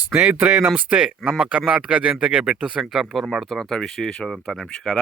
ಸ್ನೇಹಿತರೆ, ನಮಸ್ತೆ. ನಮ್ಮ ಕರ್ನಾಟಕ ಜನತೆಗೆ ಬೆಟ್ಟು ಸಂಕ್ರಾಂತವ್ರು ಮಾಡ್ತಾರಂಥ ವಿಶೇಷವಾದಂಥ ನಮಸ್ಕಾರ.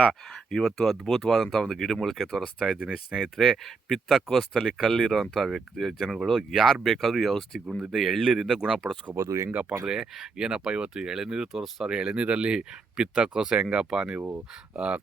ಇವತ್ತು ಅದ್ಭುತವಾದಂಥ ಒಂದು ಗಿಡಮೂಲಿಕೆ ತೋರಿಸ್ತಾ ಇದ್ದೀನಿ ಸ್ನೇಹಿತರೆ. ಪಿತ್ತಕೋಸ್ತಲ್ಲಿ ಕಲ್ಲಿರುವಂಥ ವ್ಯಕ್ತಿ, ಜನಗಳು ಯಾರು ಬೇಕಾದರೂ ಈ ಔಷಧಿ ಗುಣದಿಂದ ಎಳ್ನೀರಿಂದ ಗುಣಪಡಿಸ್ಕೋಬೋದು ಹೆಂಗಪ್ಪ ಅಂದರೆ, ಏನಪ್ಪ ಇವತ್ತು ಎಳೆನೀರು ತೋರಿಸ್ತಾರೆ. ಎಳೆನೀರಲ್ಲಿ ಪಿತ್ತಕೋಸ ಹೆಂಗಪ್ಪ ನೀವು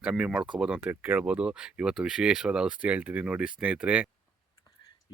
ಕಮ್ಮಿ ಮಾಡ್ಕೋಬೋದು ಅಂತ ಕೇಳ್ಬೋದು ಇವತ್ತು ವಿಶೇಷವಾದ ಔಷಧಿ ಹೇಳ್ತೀನಿ ನೋಡಿ ಸ್ನೇಹಿತರೆ.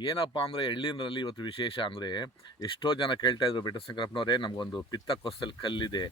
ಏನಪ್ಪ ಅಂದರೆ ಎಳ್ಳಿನಲ್ಲಿ ಇವತ್ತು ವಿಶೇಷ ಅಂದರೆ ಎಷ್ಟೋ ಜನ ಕೇಳ್ತಾ ಇದ್ರು ಬೆಟ್ಟ ಸಂಕ್ರಪ್ಪನವರೇ ನಮಗೊಂದು ಪಿತ್ತಕೋಸ್ತಲ್ಲಿ ಕಲ್ಲಿದೆ.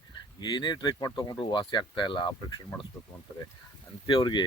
ಏನೇ ಟ್ರೀಟ್ಮೆಂಟ್ ತೊಗೊಂಡ್ರು ವಾಸಿ ಆಗ್ತಾ ಇಲ್ಲ, ಆಪ್ರೇಷನ್ ಮಾಡಿಸ್ಬೇಕು ಅಂತಾರೆ. ಅಂಥವ್ರಿಗೆ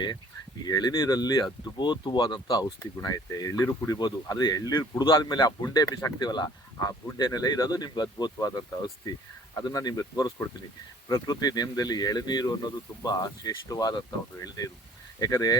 ಎಳ್ಳಿನೀರಲ್ಲಿ ಅದ್ಭುತವಾದಂಥ ಔಷಧಿ ಗುಣ ಐತೆ. ಎಳ್ನೀರು ಕುಡಿಬೋದು. ಆದರೆ ಎಳ್ನೀರು ಕುಡಿದಾದ್ಮೇಲೆ ಆ ಬುಂಡೆ ಬಿಸಾಕ್ತೀವಲ್ಲ, ಆ ಬುಂಡೆನೆಲ್ಲ ಇರೋದು ನಿಮ್ಗೆ ಅದ್ಭುತವಾದಂಥ ಔಷಧಿ. ಅದನ್ನು ನಿಮಗೆ ತೋರಿಸ್ಕೊಡ್ತೀನಿ. ಪ್ರಕೃತಿ ನೇಮದಲ್ಲಿ ಎಳನೀರು ಅನ್ನೋದು ತುಂಬ ಶ್ರೇಷ್ಠವಾದಂಥ ಒಂದು ಎಳನೀರು. ಯಾಕಂದರೆ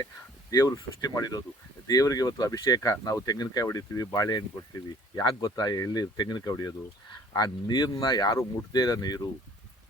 ದೇವರು ಸೃಷ್ಟಿ ಮಾಡಿರೋದು. ದೇವರಿಗೆ ಇವತ್ತು ಅಭಿಷೇಕ, ನಾವು ತೆಂಗಿನಕಾಯಿ ಹೊಡಿತೀವಿ, ಬಾಳೆಹಣ್ಣು ಕೊಡ್ತೀವಿ. ಯಾಕೆ ಗೊತ್ತಾ? ಎಳ್ಳಿ ತೆಂಗಿನಕಾಯಿ ಹೊಡೆಯೋದು? ಆ ನೀರನ್ನ ಯಾರು ಮುಟ್ಟದೇ ಇರೋ ನೀರು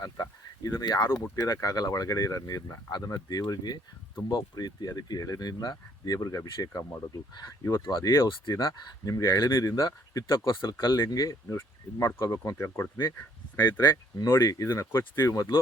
ಅಂತ. ಇದನ್ನು ಯಾರು ಮುಟ್ಟಿರೋಕ್ಕಾಗಲ್ಲ, ಒಳಗಡೆ ಇರೋ ನೀರನ್ನ ಅದನ್ನು ದೇವರಿಗೆ ತುಂಬ ಪ್ರೀತಿ, ಅದಕ್ಕೆ ಎಳೆನೀರನ್ನ ದೇವರಿಗೆ ಅಭಿಷೇಕ ಮಾಡೋದು. ಇವತ್ತು ಅದೇ ಔಷಧಿನ ನಿಮಗೆ ಎಳೆನೀರಿಂದ ಪಿತ್ತಕ್ಕೋಸ್ತಲ್ಲಿ ಕಲ್ಲು ಹೆಂಗೆ ನೀವು ಇದು ಮಾಡ್ಕೋಬೇಕು ಅಂತ ಹೇಳ್ಕೊಡ್ತೀನಿ. ಸ್ನೇಹಿತರೆ, ನೋಡಿ, ಇದನ್ನು ಕೊಚ್ತೀವಿ ಮೊದಲು.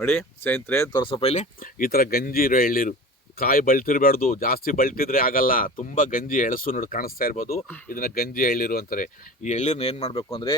ನೋಡಿ, ಸ್ನೇಹಿತರೆ, ತೋರಿಸಪ್ಪ ಇಲ್ಲಿ. ಈ ಥರ ಗಂಜಿ ಇರೋ ಎಳ್ಳೀರು ಕಾಯಿ ಬಳ್ತಿರ್ಬಾರ್ದು ಜಾಸ್ತಿ ಬಳ್ತಿದ್ರೆ ಆಗಲ್ಲ. ತುಂಬ ಗಂಜಿ ಎಳಸು ನೋಡಿ ಕಾಣಿಸ್ತಾ ಇರ್ಬೋದು. ಇದನ್ನ ಗಂಜಿ ಎಳ್ಳಿರು ಅಂತಾರೆ ಈ ಎಳ್ಳೀರನ್ನ ಏನು ಮಾಡಬೇಕು ಅಂದರೆ,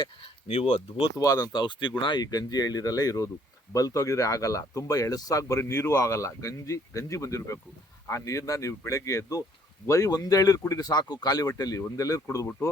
ನೀವು ಅದ್ಭುತವಾದಂಥ ಔಷಧಿ ಗುಣ ಈ ಗಂಜಿ ಎಳ್ಳಿರಲ್ಲೇ ಇರೋದು. ಬಲ್ತೋಗಿದ್ರೆ ಆಗಲ್ಲ. ತುಂಬ ಎಳಸಾಗಿ ಬರೀ ನೀರು ಆಗಲ್ಲ. ಗಂಜಿ ಗಂಜಿ ಬಂದಿರಬೇಕು. ಆ ನೀರನ್ನ ನೀವು ಬೆಳಗ್ಗೆ ಎದ್ದು ಬರೀ ಒಂದು ಎಳ್ಳೀರು ಕುಡಿದ್ರೆ ಸಾಕು ಖಾಲಿ ಹೊಟ್ಟೆಯಲ್ಲಿ ಒಂದು ಕುಡಿದ್ಬಿಟ್ಟು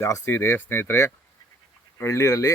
ಜಾಸ್ತಿ ಇದೆ ಸ್ನೇಹಿತರೆ. ಎಳ್ಳೀರಲ್ಲಿ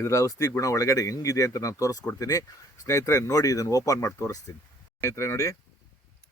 ಇದರ ಔಷಧಿ ಗುಣ ಒಳಗಡೆ ಹೆಂಗಿದೆ ಅಂತ ನಾನು ತೋರಿಸ್ಕೊಡ್ತೀನಿ. ಸ್ನೇಹಿತರೆ, ನೋಡಿ ಇದನ್ನು ಓಪನ್ ಮಾಡಿ ತೋರಿಸ್ತೀನಿ. ಸ್ನೇಹಿತರೆ, ನೋಡಿ.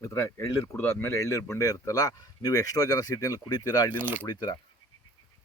ಈ ಥರ ಎಳ್ಳೀರು ಕುಡ್ದಾದ್ಮೇಲೆ ಎಳ್ಳೀರು ಬಂಡೆ ಇರುತ್ತಲ್ಲ, ನೀವು ಎಷ್ಟೋ ಜನ ಸಿಟಿನಲ್ಲಿ ಕುಡಿತೀರಾ, ಹಳ್ಳಿನಲ್ಲಿ ಕುಡಿತೀರಾ,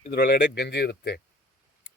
ಇದರೊಳಗಡೆ ಗಂಜಿ ಇರುತ್ತೆ.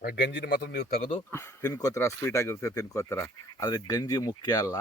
ಆ ಗಂಜಿನ ಮಾತ್ರ ನೀವು ತೆಗೆದು ತಿನ್ಕೋತೀರ, ಸ್ವೀಟ್ ಆಗಿರುತ್ತೆ ತಿನ್ಕೋತೀರ. ಆದರೆ ಗಂಜಿ ಮುಖ್ಯ ಅಲ್ಲ,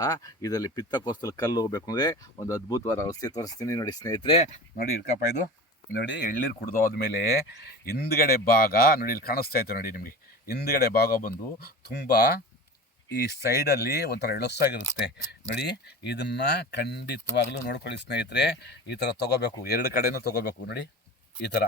ಇದರಲ್ಲಿ ಪಿತ್ತಕೋಸ್ತಲ್ಲಿ ಕಲ್ಲು ಹೋಗ್ಬೇಕು ಅಂದರೆ ಒಂದು ಅದ್ಭುತವಾದ ಔಷಧಿ ತೋರಿಸ್ತೀನಿ ನೋಡಿ ಸ್ನೇಹಿತರೆ. ನೋಡಿ ಇರ್ಕಪ್ಪ ಇದು. ನೋಡಿ ಎಳ್ಳೀರು ಕುಡ್ದಾದ್ಮೇಲೆ ಹಿಂದ್ಗಡೆ ಭಾಗ, ನೋಡಿ ಇಲ್ಲಿ ಕಾಣಿಸ್ತಾ ಇತ್ತು ನೋಡಿ ನಿಮಗೆ. ಹಿಂದ್ಗಡೆ ಭಾಗ ಬಂದು ತುಂಬ ಈ ಸೈಡಲ್ಲಿ ಒಂಥರ ಎಳಸಾಗಿರುತ್ತೆ. ನೋಡಿ, ಇದನ್ನು ಖಂಡಿತವಾಗ್ಲೂ ನೋಡ್ಕೊಳ್ಳಿ ಸ್ನೇಹಿತರೆ. ಈ ಥರ ತೊಗೋಬೇಕು. ಎರಡು ಕಡೆನೂ ತೊಗೋಬೇಕು. ನೋಡಿ, ಈ ಥರ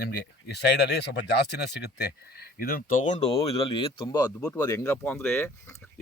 ನಿಮಗೆ. ಈ ಸೈಡಲ್ಲಿ ಸ್ವಲ್ಪ ಜಾಸ್ತಿನೇ ಸಿಗುತ್ತೆ. ಇದನ್ನು ತೊಗೊಂಡು ಇದರಲ್ಲಿ ತುಂಬ ಅದ್ಭುತವಾದ ಹೆಂಗಪ್ಪ ಅಂದರೆ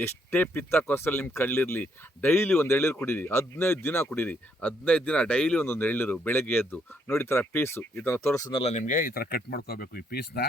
ಎಷ್ಟೇ ಪಿತ್ತ ಕೊಸಲ್ಲಿ ನಿಮ್ಮ ಕಳ್ಳಿರಲಿ, ಡೈಲಿ ಒಂದು ಎಳ್ಳಿರು ಕುಡೀರಿ. ಹದಿನೈದು ದಿನ ಕುಡೀರಿ. ಹದಿನೈದು ದಿನ ಡೈಲಿ ಒಂದೊಂದು ಎಳ್ಳಿರು ಬೆಳಗ್ಗೆ ಎದ್ದು. ನೋಡಿ, ಈ ಥರ ಪೀಸು ಈ ಥರ ತೋರಿಸೋದಲ್ಲ ನಿಮಗೆ? ಈ ಥರ ಕಟ್ ಮಾಡ್ಕೋಬೇಕು ಈ ಪೀಸ್ನ.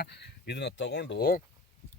ಇದನ್ನು ತೊಗೊಂಡು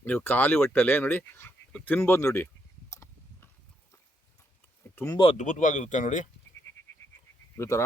ನೀವು ಖಾಲಿ ಹೊಟ್ಟೆಲೆ ನೋಡಿ, ತಿನ್ಬೋದು ನೋಡಿ. ತುಂಬ ಅದ್ಭುತವಾಗಿರುತ್ತೆ ನೋಡಿ. ಈ ಥರ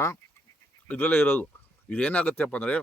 ಇದರಲ್ಲೇ ಇರೋದು. ಇದೇನಾಗುತ್ತೆಪ್ಪ ಅಂದರೆ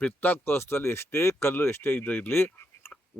ಪಿತ್ತಾಕೋಸ್ತದಲ್ಲಿ ಎಷ್ಟೇ ಕಲ್ಲು ಎಷ್ಟೇ ಇದು ಇರಲಿ,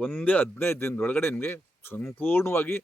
ಒಂದೇ ಹದಿನೈದು ದಿನದೊಳಗಡೆ ನಿಮಗೆ ಸಂಪೂರ್ಣವಾಗಿ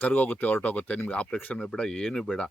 ಕರಗೋಗುತ್ತೆ, ಹೊರಟೋಗುತ್ತೆ. ನಿಮ್ಗೆ ಆಪ್ರೇಷನ್ ಬೇಡ, ಏನೂ ಬೇಡ.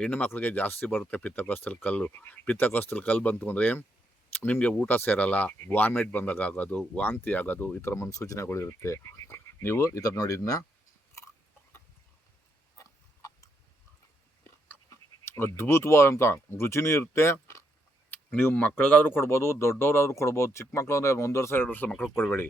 ಹೆಣ್ಣು ಮಕ್ಕಳಿಗೆ ಜಾಸ್ತಿ ಬರುತ್ತೆ ಪಿತ್ತಕೋಸ್ತಲ್ಲಿ ಕಲ್ಲು. ಪಿತ್ತಕೋಸ್ತಲ್ಲಿ ಕಲ್ಲು ಬಂತು ಅಂದರೆ ನಿಮಗೆ ಊಟ ಸೇರಲ್ಲ ವಾಮಿಟ್ ಬಂದಾಗ ಆಗೋದು ವಾಂತಿ ಆಗೋದು ಈ ಥರ ಮುನ್ಸೂಚನೆಗಳು ಇರುತ್ತೆ. ನೀವು ಈ ಥರ ನೋಡಿ ಅದ್ಭುತವಾದಂಥ ರುಚಿನೂ ಇರುತ್ತೆ. ನೀವು ಮಕ್ಳಿಗಾದ್ರೂ ಕೊಡ್ಬೋದು, ದೊಡ್ಡವರಾದರೂ ಕೊಡ್ಬೋದು, ಚಿಕ್ಕ ಮಕ್ಕಳು ಅಂದರೆ ಒಂದು ವರ್ಷ, ಎರಡು ವರ್ಷ ಮಕ್ಳಿಗೆ ಕೊಡಬೇಡಿ.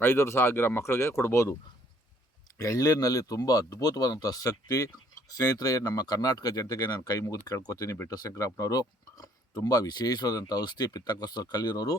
ಐದು ವರ್ಷ ಆಗಿರೋ ಮಕ್ಕಳಿಗೆ ಕೊಡ್ಬೋದು. ಎಳ್ಳೀರಿನಲ್ಲಿ ತುಂಬ ಅದ್ಭುತವಾದಂಥ ಶಕ್ತಿ, ಸ್ನೇಹಿತರೆ, ನಮ್ಮ ಕರ್ನಾಟಕ ಜನತೆಗೆ ನಾನು ಕೈ ಮುಗಿದು ಕೇಳ್ಕೊತೀನಿ ಬಿಟ್ಟು ಶಂಕರಪ್ಪನವರು ತುಂಬ ವಿಶೇಷವಾದಂಥ ಔಷಧಿ ಪಿತ್ತಕೋಸ್ಕರ ಕಲ್ಲಿರೋರು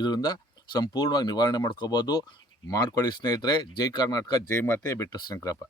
ಇದರಿಂದ ಸಂಪೂರ್ಣವಾಗಿ ನಿವಾರಣೆ ಮಾಡ್ಕೋಬೋದು. ಮಾಡ್ಕೊಳ್ಳಿ ಸ್ನೇಹಿತರೆ. ಜೈ ಕರ್ನಾಟಕ, ಜೈ ಮಾತೆ, ಬಿಟ್ಟು ಶಂಕರಪ್ಪ.